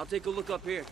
I'll take a look up here.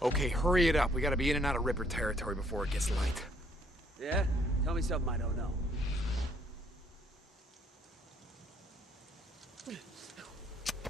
Okay, hurry it up. We gotta be in and out of Ripper territory before it gets light. Yeah? Tell me something I don't know.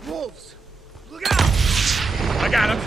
Wolves! Look out! I got him!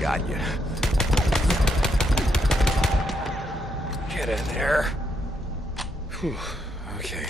Got you. Get in there. Whew. Okay.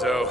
So,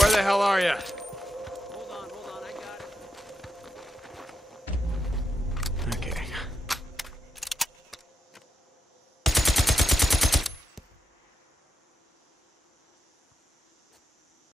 where the hell are you?